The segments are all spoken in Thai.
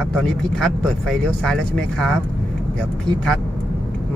ครับตอนนี้พี่ทัศน์เปิดไฟเลี้ยวซ้ายแล้วใช่ไหมครับ เดี๋ยวพี่ทัศน์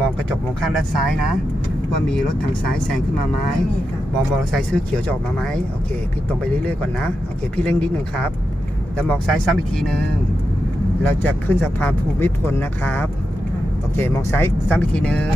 มองกระจกมองข้างด้านซ้ายนะ ว่ามีรถทางซ้ายแซงขึ้นมาไหมไม่มีค่ะ มองมอเตอร์ไซค์ซื้อเขียวจะออกมาไหมโอเค พี่ตรงไปเรื่อยๆก่อนนะโอเค พี่เร่งนิดหนึ่งครับ แล้วมองซ้ายซ้ำอีกทีหนึ่งเราจะขึ้นสะพานภูมิพลนะครับโอเค มองซ้ายซ้ำอีกทีหนึ่ง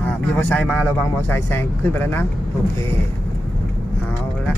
อ่ามีมอเตอร์ไซค์มาระวังมอเตอร์ไซค์แซงขึ้นไปแล้วนะโอเคเอาละ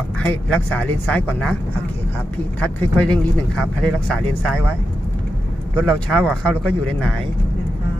ก็ให้รักษาเลนซ้ายก่อนนะโอเคครับพี่ทัศน์ค่อยๆเร่งนิดหนึ่งครับให้ได้รักษาเลนซ้ายไว้รถเราช้ากว่าเข้าแล้วก็อยู่เลนไหน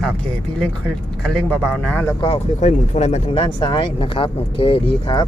โอเค พี่เร่งค่อยคันเร่งเบาๆนะ แล้วก็ค่อยๆหมุนพวงมาลัยมาทางด้านซ้ายนะครับ โอเคดีครับ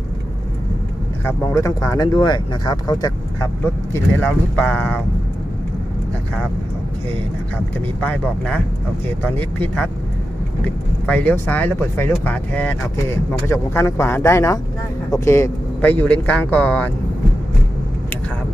นะครับมองรถทางขวานั่นด้วยนะครับเขาจะขับรถกินเลนเราหรือเปล่านะครับโอเคนะครับจะมีป้ายบอกนะโอเค ตอนนี้พี่ทัศน์ปิดไฟเลี้ยวซ้ายแล้วเปิดไฟเลี้ยวขวาแทนโอเค มองกระจกมองข้างด้านขวาได้เนาะได้ค่ะโอเค ไปอยู่เลนกลางก่อนนะครับ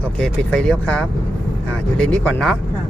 โอเค ปิดไฟเลี้ยวครับ อ่า อยู่เลนนี้ก่อนเนาะค่ะ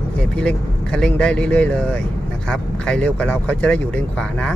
โอเค พี่เร่งคันเร่งได้เรื่อย ๆ เลยนะครับ ใครเร็วกว่าเราเขาจะได้อยู่เลนขวานะ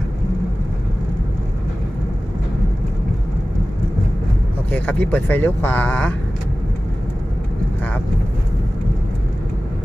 โอเคครับ พี่เปิดไฟเลี้ยวขวา ครับ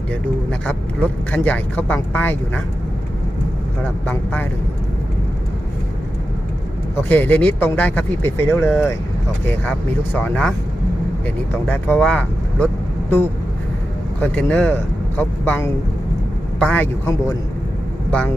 เดี๋ยวดูนะครับ รถคันใหญ่เขาบังป้ายอยู่นะกำลังบังป้ายเลย โอเคเลนนี้ตรงได้ครับพี่ปิดไฟเลี้ยวเลย โอเคครับ มีลูกศรนะเลนนี้ตรงได้เพราะว่ารถตู้คอนเทนเนอร์เขาบังป้ายอยู่ข้างบนบัง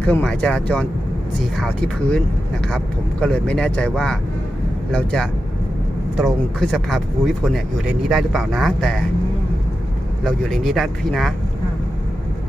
เครื่องหมายจราจรสีขาวที่พื้นนะครับ ผมก็เลยไม่แน่ใจว่าเราจะตรงขึ้นสะพานภูมิพลเนี่ยอยู่เลนนี้ได้หรือเปล่านะ แต่เราอยู่เลนนี้ได้พี่นะ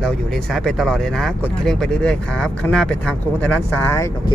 เราอยู่เลนซ้ายไปตลอดเลยนะ กดเครื่องไปเรื่อยๆครับ ข้างหน้าเป็นทางโค้งทางด้านซ้าย โอเค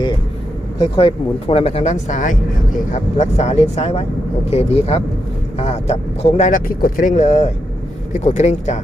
ค่อยๆหมุนพวงมาลัยมาทางด้านซ้ายโอเคครับรักษาเลนซ้ายไว้โอเคดีครับจับโค้งได้แล้วพี่กดเคร่งเลยพี่กดเคร่งจ้ะ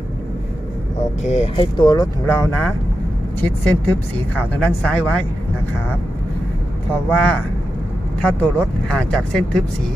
โอเค ให้ตัวรถของเรานะ ชิดเส้นทึบสีขาวทางด้านซ้ายไว้นะครับ เพราะว่าถ้าตัวรถห่างจากเส้นทึบสี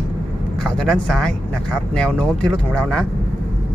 ขาวทางด้านซ้ายนะครับ แนวโน้มที่รถของเรานะ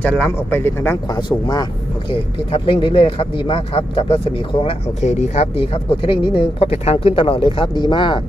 จะล้ำออกไปเลนทางด้านขวาสูงมากโอเคพี่ทัดเร่งเรื่อยๆครับดีมากครับจับรัศมีโค้งแล้วโอเคดีครับดีครับกดที่เร่งนิดนึงเพราะเป็นทางขึ้นตลอดเลยครับดีมาก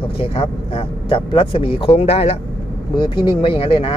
โอเคครับอะจับรัศมีโค้งได้แล้วมือพี่นิ่งไว้อย่างนั้นเลยนะ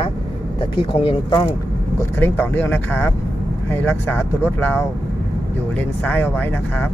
แต่พี่คงยังต้องกดเคร่งต่อเนื่องนะครับ ให้รักษาตัวรถเราอยู่เลนซ้ายเอาไว้นะครับ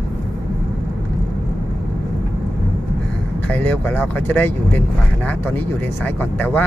ใครเร็วกว่าเราเขาจะได้อยู่เลนขวานะ ตอนนี้อยู่เลนซ้ายก่อนแต่ว่า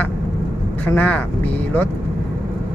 ข้างหน้ามีรถ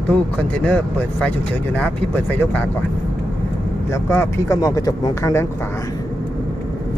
ตู้คอนเทนเนอร์เปิดไฟฉุกเฉินอยู่นะ พี่เปิดไฟเลี้ยวขวาก่อน แล้วก็พี่ก็มองกระจกมองข้างด้านขวา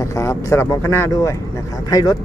นะครับสลับมองข้างหน้าด้วยนะครับ ให้รถ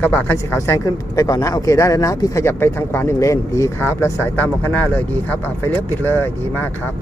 กระบะคันสีขาวแซงขึ้นไปก่อนนะ โอเคได้แล้วนะ พี่ขยับไปทางขวาหนึ่งเลนดีครับ แล้วสายตามมองข้างหน้าเลยดีครับอะไฟเลี้ยวปิดเลยดีมากครับ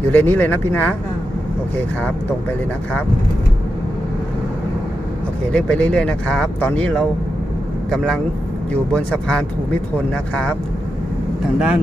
อยู่เลนนี้เลยนะพี่นะค่ะโอเคครับ ตรงไปเลยนะครับ โอเคเร่งไปเรื่อย ๆ นะครับ ตอนนี้เรากำลังอยู่บนสะพานภูมิพลนะครับ ทางด้าน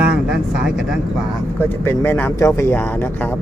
ล่างด้านซ้ายกับด้านขวา ก็จะเป็นแม่น้ำเจ้าพระยานะครับ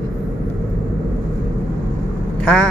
ถ้า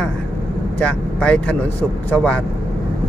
จะไปถนนสุขสวัสดิ์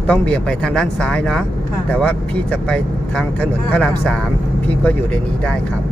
ต้องเบี่ยงไปทางด้านซ้ายนะ ค่ะแต่ว่าพี่จะไปทางถนนพระรามสามพี่ก็อยู่ในนี้ได้ครับ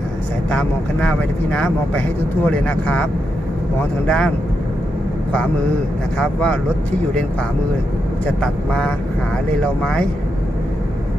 อ่าสายตามองข้างหน้าไว้นะพี่นะ มองไปให้ทั่วๆเลยนะครับ มองทางด้าน ขวามือนะครับ ว่ารถที่อยู่เลนขวามือ จะตัดมาหาเลนเราไหม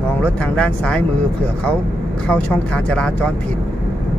มองรถทางด้านซ้ายมือ เผื่อเขาเข้าช่องทางจราจรผิด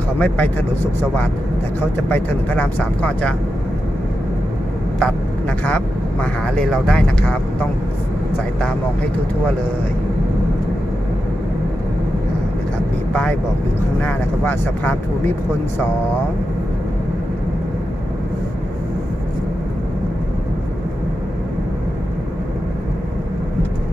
เขาไม่ไปถนนสุขสวัสดิ์แต่เขาจะไปถนนพระรามสามก็จะตัดนะครับ มาหาเลนเราได้นะครับ ต้องสายตามองให้ทั่วๆเลยนะครับมีป้ายบอกอยู่ข้างหน้านะครับว่าสะพานภูมิพลสอง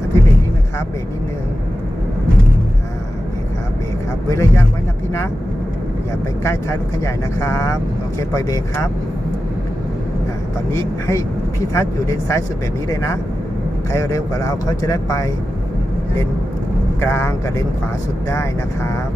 อะพี่เบรกนิดนะ ครับเบรกนิดนึงอ่าโอเคครับเบรกครับเว้นระยะไว้นะพี่นะ อย่าไปใกล้ท้ายรถขยายนะครับโอเคปล่อยเบรกครับอาตอนนี้ให้พี่ทัศน์อยู่เลนซ้ายสุดแบบนี้เลยนะ ใครเร็วกว่าเราเขาจะได้ไปเลนกลางกับเลนขวาสุดได้นะครับ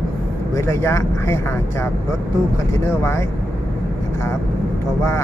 เว้นระยะให้ห่างจากรถตู้คอนเทนเนอร์ไว้นะครับ เพราะว่า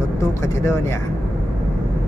รถตู้คอนเทนเนอร์เนี่ย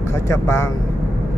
เขาจะบัง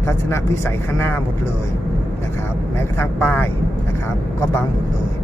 ทัศนวิสัยข้างหน้าหมดเลย นะครับ แม้กระทั่งป้ายนะครับ ก็บังหมดเลย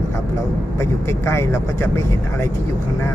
นะครับเราไปอยู่ใกล้ๆ เราก็จะไม่เห็นอะไรที่อยู่ข้างหน้า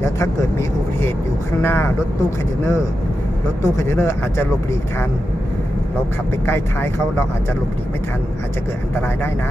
แล้วถ้าเกิดมีอุบัติเหตุอยู่ข้างหน้ารถตู้คอนเทนเนอร์รถตู้คอนเทนเนอร์อาจจะหลบหลีกทัน เราขับไปใกล้ท้ายเขาเราอาจจะหลบหลีกไม่ทัน อาจจะเกิดอันตรายได้นะ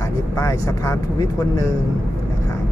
อันนี้ป้ายสะพานภูมิพลหนึ่งนะครับ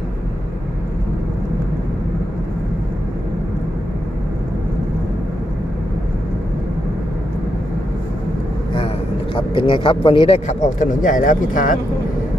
อ่านะ ครับเป็นไงครับ วันนี้ได้ขับออกถนนใหญ่แล้วพี่ทัศน์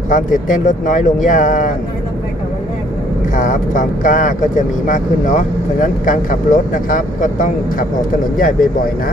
ความตื่นเต้นลดน้อยลงยางน้อยลงไปกว่าวันแรกเลยครับความกล้าก็จะมีมากขึ้นเนาะเพราะฉะนั้นการขับรถนะครับ ก็ต้องขับออกถนนใหญ่บ่อยๆนะ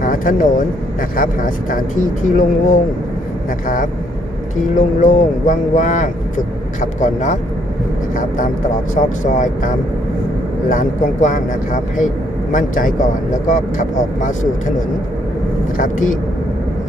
หาถนนนะครับ หาสถานที่ที่โล่งๆนะครับ ที่โล่งๆว่างๆฝึกขับก่อนเนาะนะครับ ตามตรอกซอกซอยตามลานกว้างๆนะครับ ให้มั่นใจก่อน แล้วก็ขับออกมาสู่ถนนนะครับที่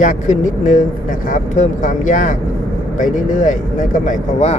ยากขึ้นนิดนึงนะครับ เพิ่มความยากไปเรื่อยๆ นั่นก็หมายความว่า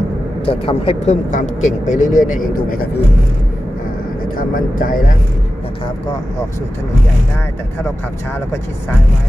จะทำให้เพิ่มความเก่งไปเรื่อยๆนั่นเองถูกไหมครับพี่แต่ถ้ามั่นใจแล้วนะครับ ก็ออกสู่ถนนใหญ่ได้ แต่ถ้าเราขับช้าเราก็ชิดซ้ายไว้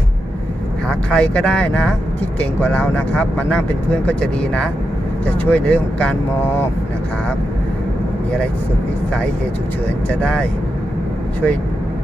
หาใครก็ได้นะ ที่เก่งกว่าเรานะครับ มานั่งเป็นเพื่อนก็จะดีนะ จะช่วยในเรื่องของการมองนะครับ มีอะไรสุดวิสัยเหตุฉุกเฉินจะได้ช่วย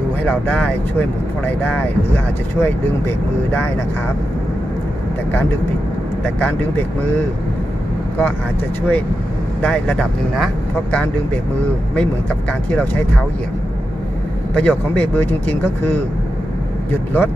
ดูให้เราได้ช่วยหมุนพวงมาลัยได้ หรืออาจจะช่วยดึงเบรกมือได้นะครับ แต่การดึงแต่การดึงเบรกมือ ก็อาจจะช่วยได้ระดับหนึ่งนะ เพราะการดึงเบรกมือไม่เหมือนกับการที่เราใช้เท้าเหยียบประโยชน์ของเบรกมือจริง ๆ ก็คือ หยุดรถ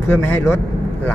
เพื่อไม่ให้รถไหล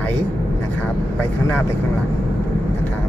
นะครับ ไปข้างหน้าไปข้างหลังนะครับ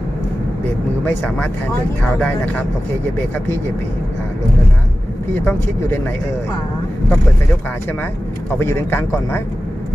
เบรกมือไม่สามารถแทนเบรกเท้าได้นะครับโอเคอย่าเบรกครับพี่อย่าเบรกอ่าลงแล้วนะพี่จะต้องชิดอยู่เลนไหนเอ่ยขวา ต้องเปิดไฟเลี้ยวขวาใช่ไหมออกไปอยู่เลนกลางก่อนไหม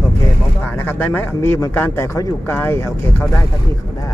โอเคมองขวานะครับได้ไหมอะมีเหมือนกันแต่เขาอยู่ไกลโอเคเข้าได้ครับพี่เข้าได้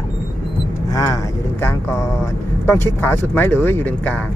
อ่าอยู่เลนกลางก่อน ต้องชิดขวาสุดไหมหรืออยู่เลนกลาง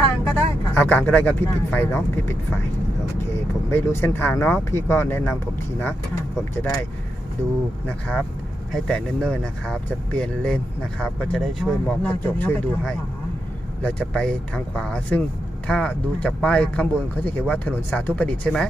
กลางก็ได้ค่ะเอากลางก็ได้ครับพี่ปิดไฟเนาะพี่ปิดไฟโอเค ผมไม่รู้เส้นทางเนาะพี่ก็แนะนำผมทีนะค่ะผมจะได้ดูนะครับ ให้แต่เนิ่นๆนะครับ จะเปลี่ยนเลนนะครับ ก็จะได้ช่วยมองกระจกช่วยดูให้ เราจะไปทางขวาซึ่ง ถ้าดูจากป้ายข้างบนเขาจะเขียนว่าถนนสาธุประดิษฐ์ใช่ไหม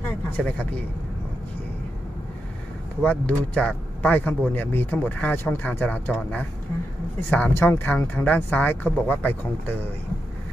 ใช่ค่ะ ใช่ไหมครับพี่โอเคเพราะว่าดูจากป้ายข้างบนเนี่ยมีทั้งหมด 5 ช่องทางจราจรนะ3ช่องทางทางด้านซ้ายเขาบอกว่าไปคลองเตย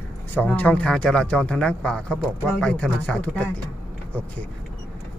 2ช่องทางจราจรทางด้านขวาเขาบอกว่าไปถนนสาธุประดิษฐ์ โอเค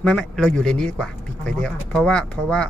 ไม่ไม่เราอยู่เลนนี้ดีกว่าปิดไฟเดียว อ๋อค่ะ เพราะว่าเพราะว่า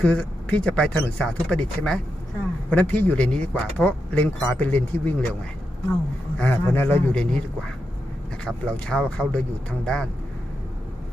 คือพี่จะไปถนนสาธุประดิษฐ์ใช่ไหมใช่เพราะฉะนั้นพี่อยู่เลนนี้ดีกว่าเพราะเลนขวาเป็นเลนที่วิ่งเร็วไง อ๋ออ่าใช่เพราะฉะนั้นเราอยู่เลนนี้ใช่ดีกว่านะครับ เราเช้าเขาเราอยู่ทางด้าน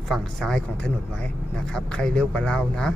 ฝั่งซ้ายของถนนไว้นะครับ ใครเร็วกว่าเรานะ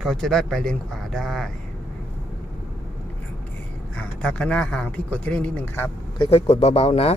เขาจะได้ไปเลนขวาได้โอเคอ่าถ้าข้างหน้าห่างพี่กดที่เร่งนิดนึงครับ ค่อยๆ กดเบาๆนะ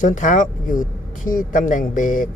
ส้นเท้าอยู่ที่ตำแหน่งเบรก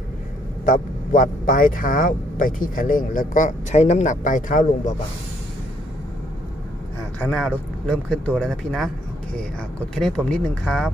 ตับวัดปลายเท้าไปที่คันเร่ง แล้วก็ใช้น้ำหนักปลายเท้าลงเบาๆอ่าข้างหน้ารถเริ่มขึ้นตัวแล้วนะพี่นะโอเค อ่ากดคันเร่งผมนิดนึงครับ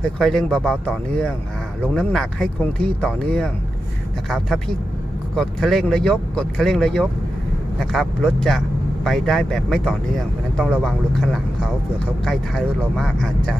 ค่อยๆเร่งเบาๆต่อเนื่องอ่าลงน้ำหนักให้คงที่ต่อเนื่องนะครับ ถ้าพี่กดคันเร่งแล้วยก กดคันเร่งแล้วยกนะครับรถจะไปได้แบบไม่ต่อเนื่องเพราะนั้นต้องระวังรถข้างหลังเขาเผื่อเขาใกล้ท้ายรถเรามากอาจจะ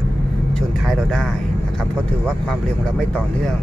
ชนท้ายเราได้นะครับเพราะถือว่าความเร็วของเราไม่ต่อเนื่อง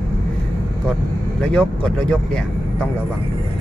กดแล้วยกกดแล้วยกเนี่ยต้องระวังด้วย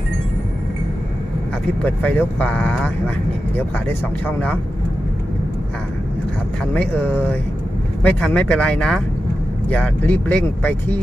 อะพี่เปิดไฟเลี้ยวขวาเห็นไหมนี่เลี้ยวขวาได้สองช่องเนาะ นะครับทันไหม่เอ่ยไม่ทันไม่เป็นไรนะ อย่ารีบเร่งไปที่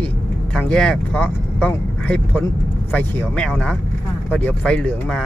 ทางแยก เพราะต้องให้พ้นไฟเขียวไม่เอานะค่ะเพราะเดี๋ยวไฟเหลืองมา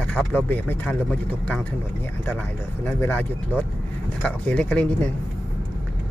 นะครับ เราเบรกไม่ทันเรามาอยู่ตรงกลางถนนเนี่ยอันตรายเลยเพราะฉะนั้นเวลาหยุดรถนะครับโอเคเร่งคันเร่งนิดนึง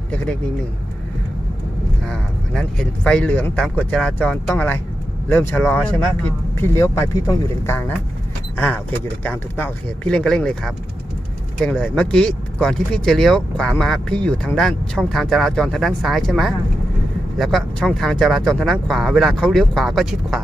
เร่งคันเร่งนิดนึงอ่าเพราะฉะนั้นเห็นไฟเหลืองตามกฎจราจรต้องอะไร เริ่มชะลอใช่ไหมพี่พี่เลี้ยวไปพี่ต้องอยู่เลนกลางนะอ่าโอเคอยู่เลนกลางถูกต้องโอเคพี่เร่งก็เร่งเลยครับ เร่งเลย เมื่อกี้ก่อนที่พี่จะเลี้ยวขวามาพี่อยู่ทางด้านช่องทางจราจรทางด้านซ้ายใช่ไหมค่ะแล้วก็ช่องทางจราจรทางด้านขวา เวลาเขาเลี้ยวขวาก็ชิดขวา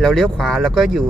เราเลี้ยวขวาแล้วก็อยู่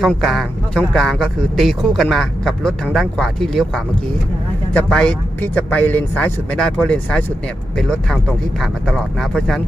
ช่องกลาง ช่องกลางก็คือตีคู่กันมากับรถทางด้านขวาที่เลี้ยวขวาเมื่อกี้เดี๋ยวเราจะไปเลี้ยวขวาพี่จะไปเลนซ้ายสุดไม่ได้เพราะเลนซ้ายสุดเนี่ยเป็นรถทางตรงที่ผ่านมาตลอดนะ เพราะฉะนั้น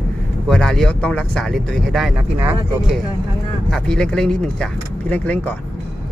เวลาเลี้ยวต้องรักษาเลนตัวเองให้ได้นะพี่นะเราจะโอเคยูทิร์นข้างหน้าอะพี่เร่งก็เร่งนิดหนึ่งจ้ะพี่เร่งก็เร่งก่อน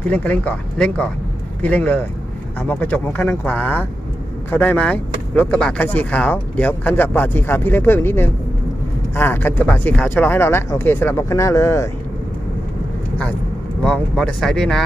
พี่เร่งก็เร่งก่อนเร่งก่อน พี่เร่งเลยอะมองกระจกมองข้างด้านขวา เข้าได้ไหมรถกระบะคันสีขาวเดี๋ยวคันกระบะสีขาวพี่เร่งเพิ่มอีกนิดนึงอ่าคันกระบะสีขาวชะลอให้เราแล้วโอเคสลับมองข้างหน้าเลยอ่ามองมอเตอร์ไซค์ด้วยนะ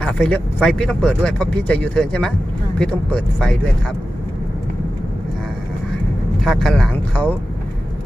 อ่าไฟเลี้ยวไฟพี่ต้องเปิดด้วยเพราะพี่จะยูเทิร์นใช่ไหมค่ะพี่ต้องเปิดไฟด้วยครับถ้าคันหลังเขา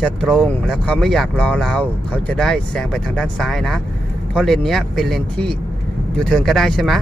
จะตรงแล้วเขาไม่อยากรอเรา เขาจะได้แซงไปทางด้านซ้ายนะ เพราะเลนเนี้ยเป็นเลนที่ ยูเทิร์นก็ได้ใช่ไหม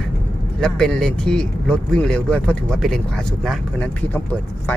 และเป็นเลนที่รถวิ่งเร็วด้วยเพราะถือว่าเป็นเลนขวาสุดนะ เพราะฉะนั้นพี่ต้องเปิดไฟ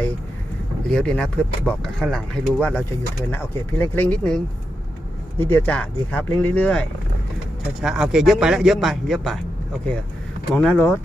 เลี้ยวด้วยนะ เพื่อบอกกับข้างหลังให้รู้ว่าเราจะยูเทิร์นนะโอเคพี่เร่งเร่งนิดนึงนิดเดียวจ้ะดีครับเร่งเรื่อยๆช้าๆโอเคเยอะไปแล้วเยอะไปเยอะไปโอเค มองหน้ารถ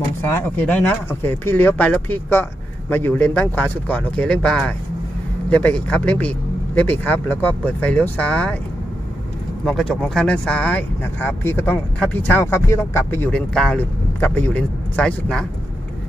มองซ้ายโอเคได้นะโอเคพี่เลี้ยวไปแล้วพี่ก็มาอยู่เลนด้านขวาสุดก่อนโอเคเร่งไปเร่งไปอีกครับเร่งไปอีกเร่งไปอีกครับ แล้วก็เปิดไฟเลี้ยวซ้าย มองกระจกมองข้างด้านซ้ายนะครับ พี่ก็ต้องถ้าพี่เช่าครับ พี่ต้องกลับไปอยู่เลนกลางหรือกลับไปอยู่เลนซ้ายสุดนะ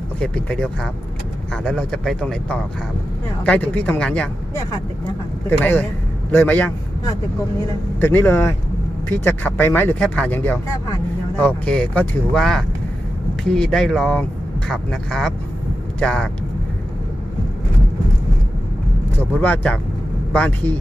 โอเค ปิดไฟเลี้ยวครับ อ่าแล้วเราจะไปตรงไหนต่อครับ เนี่ยเอาใกล้ถึงพี่ทำงานยัง เนี่ยค่ะตึกเนี่ยค่ะตึกไหนเอ่ยนี้เลยมายัง อ่าตึกกลมนี้เลยตึกนี้เลย พี่จะขับไปไหมหรือแค่ผ่านอย่างเดียว แค่ผ่านอย่างเดียวได้โอเค ก็ถือว่าพี่ได้ลองขับนะครับ จาก สมมติว่าจากบ้านพี่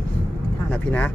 ค่ะนะพี่นะ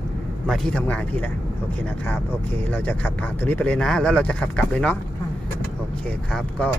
มาที่ทำงานพี่แหละ โอเคนะครับ โอเค เราจะขับผ่านตรงนี้ไปเลยนะ แล้วเราจะขับกลับเลยเนาะค่ะโอเคครับ ก็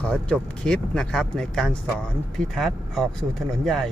ขอจบคลิปนะครับ ในการสอนพี่ทัศน์ออกสู่ถนนใหญ่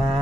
มา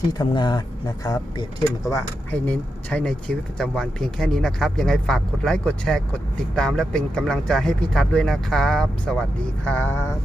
ที่ทำงานนะครับ เปรียบเทียบเหมือนกับว่าให้เน้นใช้ในชีวิตประจำวันเพียงแค่นี้นะครับ ยังไงฝากกดไลค์กดแชร์กดติดตาม และเป็นกำลังใจให้พี่ทัศน์ด้วยนะครับ สวัสดีครับ